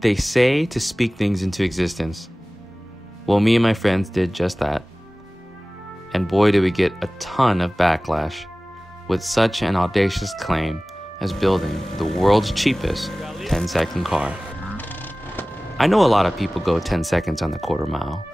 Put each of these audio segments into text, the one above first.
They say to speak things into existence. Well, me and my friends did just that. And boy, did we get a ton of backlash with such an audacious claim as building the world's cheapest 10 second car. I know a lot of people go 10 seconds on the quarter mile,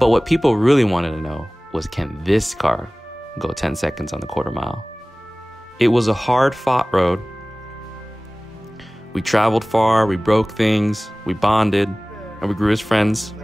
but what people really wanted to know was can this car go 10 seconds on the quarter mile? It was a hard fought road. We traveled far, we broke things, we bonded, and we grew as friends.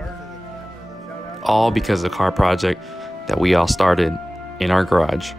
All because of the car project that we all started in our garage.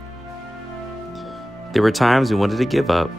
There were times we wanted to give up,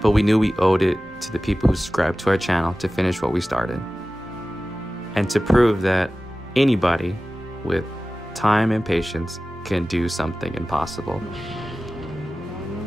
but we knew we owed it to the people who subscribed to our channel to finish what we started. And to prove that anybody with time and patience can do something impossible.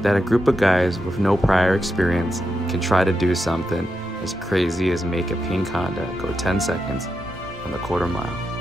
That a group of guys with no prior experience can try to do something as crazy as make a pink Honda go 10 seconds on the quarter mile.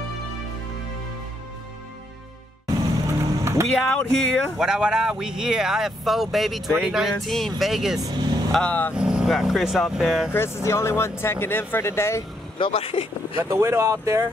We out here. What up, what up? We here. IFO, baby, 2019, Vegas. Uh, we got Chris out there. Chris is the only one teching in for today. Nobody. Got the widow out there.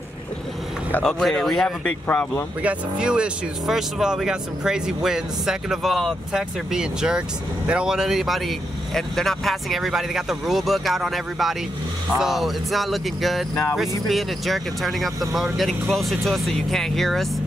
Okay, we have a big problem. We got some few issues. First of all, we got some crazy winds. Second of all, techs are being jerks. They don't want anybody, and they're not passing everybody. They got the rule book out on everybody, so it's not looking good. nah, Chris is being a jerk and turning up the motor, getting closer to us so you can't hear us.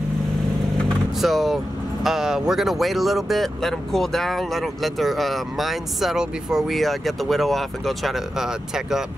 So uh, we're gonna wait a little bit, let them cool down, let them let their uh, minds settle before we uh, get the widow off and go try to uh, tech up.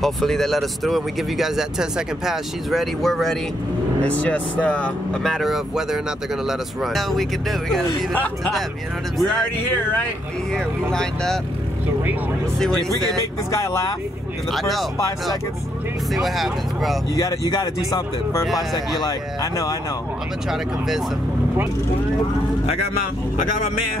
Hopefully they let us through and we give you guys that 10 second pass. She's ready, we're ready. It's just uh, a matter of whether or not they're gonna let us run. Now we can do. We gotta leave it up to them. You know what I'm saying? We're already here, right? We here. We lined up. We'll see what If we can make this guy laugh in the I first know, five know. seconds, We'll see what happens, bro. you gotta you gotta do something. First five seconds, you're like, yeah. I know, I know. I'm gonna try to convince him. I got my I got my man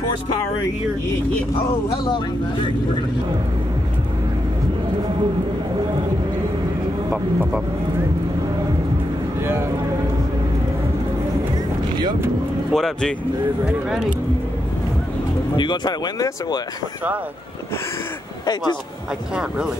horsepower right here. Yeah, yeah. Oh, hello. Pop, pop, pop. Yep. What up, G? Ready? You gonna try to win this or what? Try. Hey, just I can't really.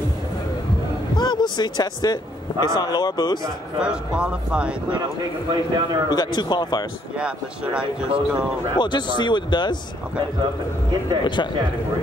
uh, we'll see. Test it. It's on lower boost. First qualifying though. We got two qualifiers. Yeah, but should I just go? Well, just see what it does. Okay. We're trying.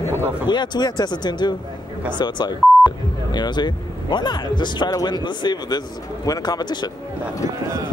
We'll go from We have to. We have to test it too. So it's like, you know what I'm saying? Why not? Just try to win. Let's see if this win a competition.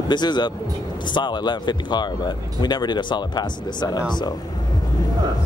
This is a solid 1150 car, but we never did a solid pass in this setup. No. So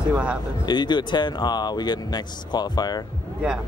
See what happens. if you do a 10, uh, we get the next qualifier, Yeah.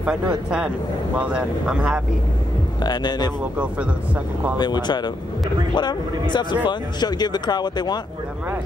If I do a 10, well then I'm happy. and then if Then we'll go for the second qualifier. then we try to whatever. Let's have some fun. Show, give the crowd what they want. I'm right.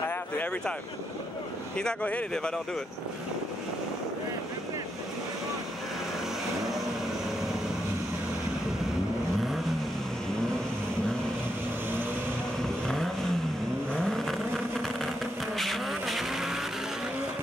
I have to every time. He's not gonna hit it if I don't do it.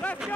Let's go!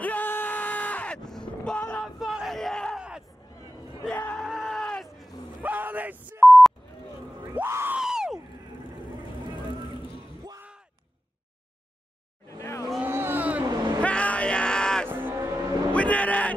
Yes! Motherfucker, yes! Yes! Holy shit! Woo! What? Hell yes! We did it!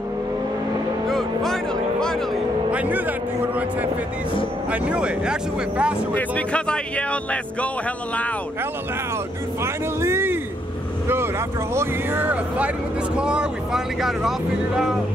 Dude, finally, finally. I knew that thing would run 1050s. I knew it. It actually went faster I yelled, let's go, hella loud. hella loud. Dude, finally. Dude, after a whole year of fighting with this car, we finally got it all figured out.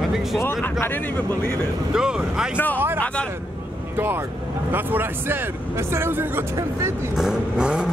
I think she's Well, good to I, go. I didn't even believe it. Dude, I No, saw it. I I'm said, Dog. That's what I said. I said it was gonna go 1050.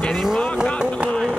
And he out the line.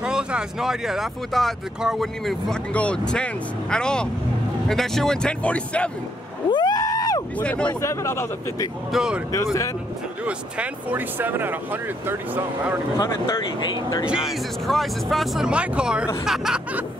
Carlos has no idea. That fool thought the car wouldn't even fucking go 10s at all. And that shit went 1047. Woo! He Was said it no. 47? I thought it was a 50. Dude, It was 10? Dude, it was 1047 at 130 something. I don't even know. 138, 39. Jesus Christ, it's faster than my car.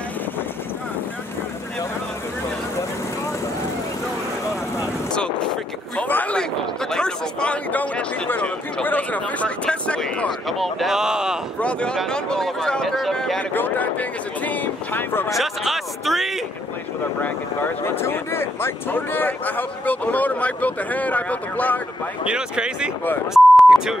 So freaking We finally, the curse is finally done with the Pink Widow. The Pink Widow's an officially 10 second car. Come on down. Ah, For all the non-believers out there, man, we built that thing as a team. From just us three? Place with our bracket cars. We tuned it. Mike tuned it. I helped build the motor. Mike built the head. I built the block. You know what's crazy? But Dude,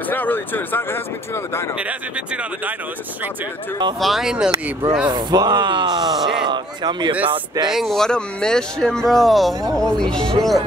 it's not really tuned. It's not, it hasn't been tuned on the dyno. it hasn't been tuned on the dyno. It's a street tune. Finally, bro. Fuck. Tell me This about that. thing, what a mission, bro. Holy shit.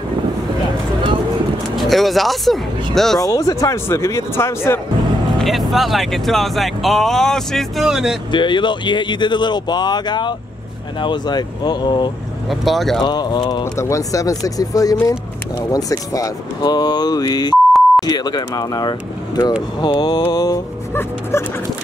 It was awesome. Was- Bro, what was the time slip? Can we get the time slip? It felt like it too. I was like, oh, she's doing it. Yeah, you little, you, you did a little bog out, and I was like, uh oh, What bog out? Uh-oh. What, the 1760 foot, you mean? No, 165. Holy shit, look at that mile an hour. Dude. Oh.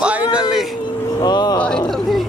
Finally. Oh. Finally.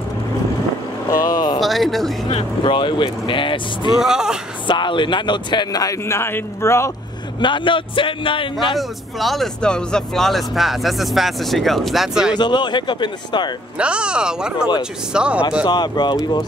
Oh. Finally. Bro, it went nasty. Bro. Solid. Not no 1099, bro. Not no Bro, 1099. it was flawless though. It was a flawless pass. That's as fast as she goes. That's It like was a little hiccup in the start. no. I don't know It what you saw, I but saw it, bro. We both.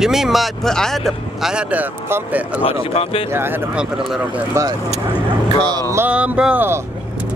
you mean my? But I had to. I had to pump it a little. Oh, did you bit. pump it? Yeah, I had to pump it a little bit, but come on, bro.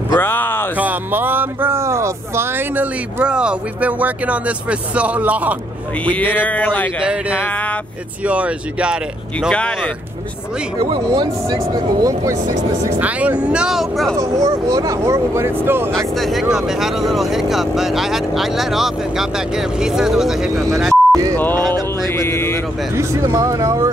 Bro. Come on, bro. Finally, bro. We've been working on this for so long. we did it for like you. There it is. half. It's yours. You got it. You No got more. it. Let me sleep. It went 1.6 to 1.6 to 60 I foot. know, That's a bro. horrible, well not horrible, but it's still. That's the hiccup. It had a little hiccup, but I had I let off and got back in. He says it was a hiccup, but I, I had to play with it a little bit. Do you see the mile an hour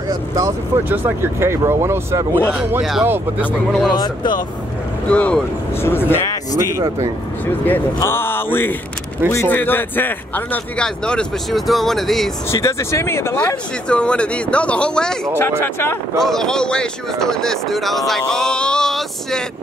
at 1,000 foot? Just like your K, bro. 107. Well, Yeah, this one 112, yeah. but this I thing went went- 107. What the? Dude, look at that Nasty. Look at that thing. She was getting it. Ah, we we sold did that. Ten. I don't know if you guys noticed, but she was doing one of these. She does the shimmy in the live. She's doing one of these. No, the whole way. whole Cha way. cha cha. Oh, the whole way she was doing this, dude. I was like, oh shit.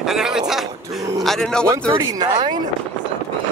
And every time, I didn't know what 139?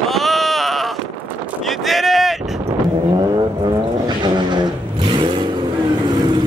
Oh, you did it!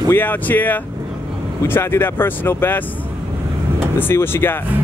We out here. We try to do that personal best. Let's see what she got.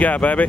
Got, baby.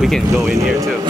We can go in here too.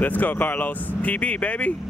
Let's go, Carlos. PB, baby.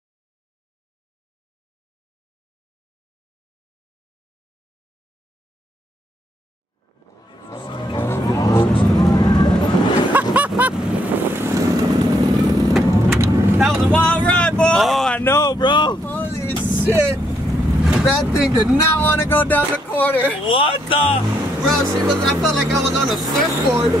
Did not want to go down the corner. What the? Bro, she was, I felt like I was on a surfboard.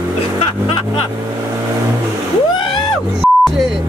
Woo! Shit.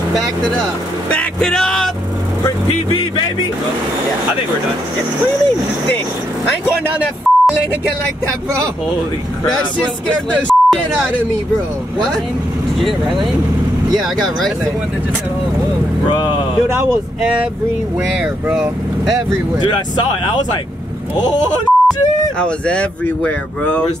Backed it up. Backed it up! For PB, baby! Yeah. I think we're done. What do you mean, think? I ain't going down that lane again like that, bro. Holy crap. That shit scared the Get out of me, bro. What? Did you hit right lane? Yeah, I got right That's the lane. one that just had all the oil in it. Bro. Dude, I was everywhere, bro. Everywhere. Dude, I saw it. I was like, oh shit. I was everywhere, bro. Where's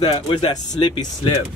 that? Where's that slippy slip?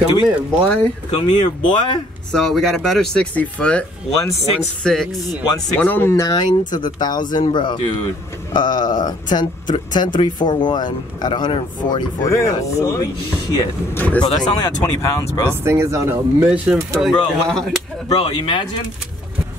Come we- here, boy. Come here, boy. So we got a better 60 foot. One One six. six. One six. 109 to the thousand, bro. Dude. Uh, 10, th- 10 3 4 1 at 140 49. Holy shit. This Bro, that's thing- only at 20 pounds, bro. This thing is on a mission from Bro, God. bro, imagine.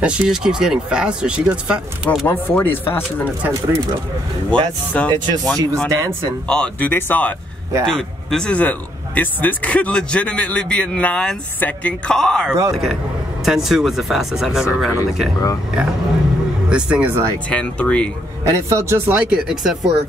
And she just keeps getting faster. She goes fast. Bro, 140 is faster than a 10 3, bro. What That's, the it's just, she was dancing. Oh, dude, they saw it. Yeah. Dude, this is a. It's, this could legitimately be a nine second car. Bro, okay. 10 2 was the fastest I've ever So ran on the K. bro. Yeah. This thing is like 10 3. And it felt just like it, except for.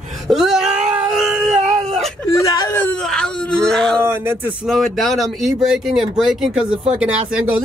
Bro, and then to slow it down, I'm e-braking and braking because the fucking ass end goes.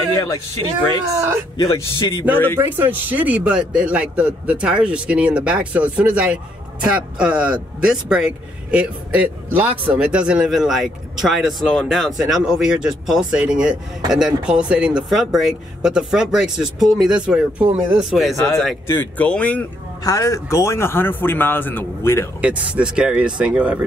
And you have like shitty brakes. You have like shitty brakes. No, brakes. the brakes aren't shitty, but they, like the the tires are skinny in the back. So as soon as I tap uh, this brake, it it locks them. It doesn't even like try to slow them down. So and I'm over here just pulsating it and then pulsating the front brake, but the front brakes just pull me this way or pull me this way. So it's How- like dude, going how did going 140 miles in the Widow? it's the scariest thing you'll ever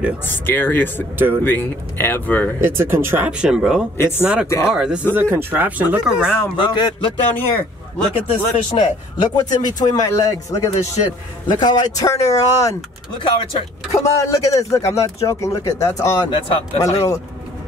do. Scariest Dude. thing ever. It's a contraption, bro. It's, It's not a car. This is a at- contraption. look Look, at this. around, bro. Look at- look down here. Look, Look- at this look- fishnet. Look what's in between my legs. Look at this shit. Look how I turn her on. Look how it turned. Come on, look at this. Look, I'm not joking. Look at that's on. That's how- that's my how little,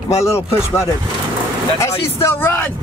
my little push button. That's And she you- still run.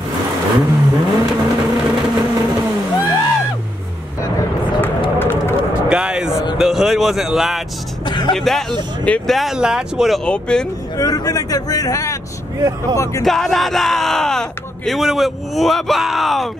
Guys, the hood wasn't latched. If that if that latch would have opened, It would have been like that red hatch. Yeah. Fucking. da It would have went wha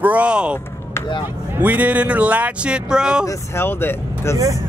Bro, Yeah. we didn't latch it, bro. This held it. This,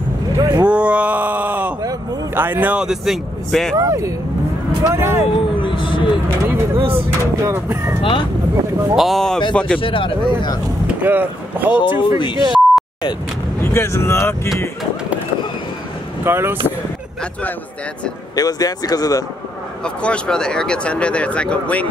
Bro. moved. I know this thing bent. Holy shit. And even this. got a Huh? Oh, bent the oh, fucking shit out of it. Yeah. Whole two holy figure shit. You guys are lucky. Carlos. That's why I was dancing. It was dancing because of the Of course, bro. The air gets under there. It's like a wing.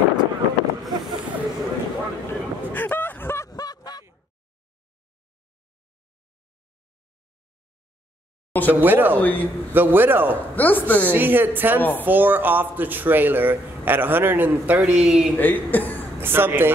The widow. The widow. This thing. She hit 10-4 off the trailer at 138. Eight. something.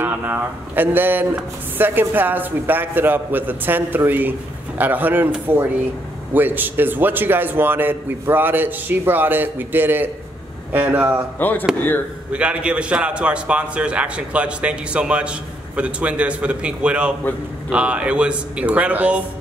And then second pass, we backed it up with a 10-3 at 140, which is what you guys wanted. We brought it. She brought it. We did it. And uh, It only took a year. We got to give a shout out to our sponsors, Action Clutch. Thank you so much for the twin disc, for the Pink Widow. Uh, it was incredible.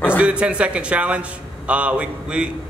Let's do the 10 second challenge. Uh, we, we,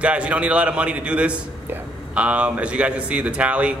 guys, you don't need a lot of money to do this. yeah. Um, as you guys can see, the tally.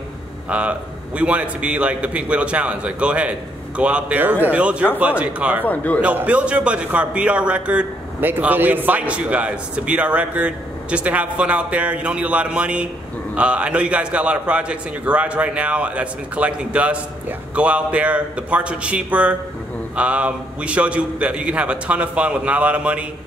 Uh, we want it to be like the Pink Widow challenge. Like, go ahead, go out there, Build build your Have fun. budget car. Have fun. Do it. No, build your budget car. Beat our record. Make a Uh, we invite you guys to beat our record, just to have fun out there. You don't need a lot of money. Uh, I know you guys got a lot of projects in your garage right now that's been collecting dust. Yeah. Go out there. The parts are cheaper. Um, we showed you that you can have a ton of fun with not a lot of money.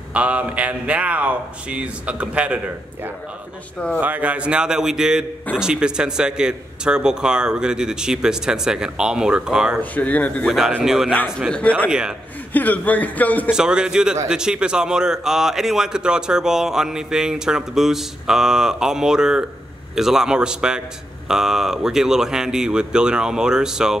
Um, and now she's a competitor. Yeah. Finished, uh, All right, guys. Now that we did the cheapest 10 second turbo car, we're gonna do the cheapest 10 second all motor car. Oh shit, you're gonna do the We got a new announcement announcement. that? Hell yeah. he just bring it comes. So we're gonna do the, Right. the cheapest all motor. Uh, anyone could throw a turbo on anything, turn up the boost. Uh, all motor is a lot more respect. Uh, we're getting a little handy with building our own motors, so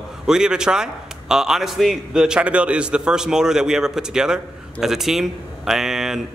we're gonna give it a try. Uh, honestly, the China build is the first motor that we ever put together as a team, and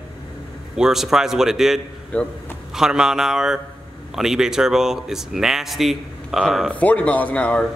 we're surprised at what it did. Yep. 100 mile an hour on an eBay turbo is nasty. Uh, 140 miles an hour.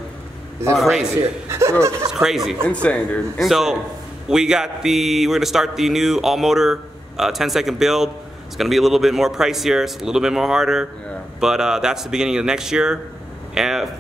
Is it crazy. it's crazy. insane, dude. Insane. So we got the we're gonna start the new all motor uh, 10 second build. It's gonna be a little bit more pricier, it's a little bit more harder. Yeah. But uh, that's the beginning of next year. And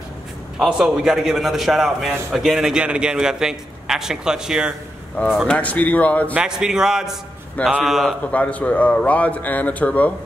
also we got to give another shout out, man. Again and again and again, we got to thank Action Clutch here. uh, Maxpeedingrods. Max Speeding Rods. Max speeding Uh, rods provide us with uh, rods and a turbo.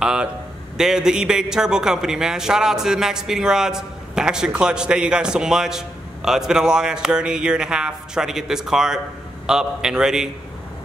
Uh, they're the eBay Turbo Company, man. Shout out to the Maxpeedingrods, Action Clutch. Thank you guys so much. Uh, it's been a long ass journey, a year and a half, trying to get this car up and ready.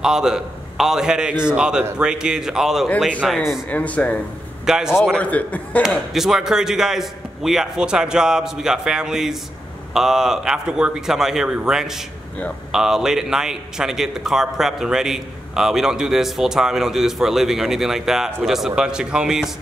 All the all the headaches, Dude, all the man. breakage, all the late nights. Insane, insane. guys, just All wanna, worth it. just want to encourage you guys. We got full time jobs. We got families. Uh, after work, we come out here. We wrench. yeah. uh, late at night trying to get the car prepped and ready. Uh, we don't do this full time. We don't do this for a living or anything like that. We're lot just a work. bunch of homies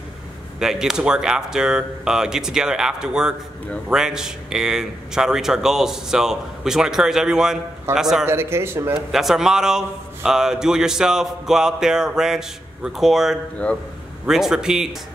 that get to work after, uh, get together after work, Yeah. wrench, and try to reach our goals. So we just want to encourage everyone. Hard that's work, our dedication, man. that's our motto. Uh, do it yourself. Go out there, wrench, record, Yep. rinse, Oh. repeat.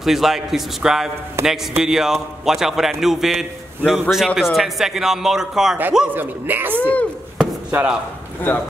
Please like, please subscribe. Next video, watch out for that new vid. New cheapest the- 10 second on motor car. That Woo! thing's gonna be nasty. Shout out.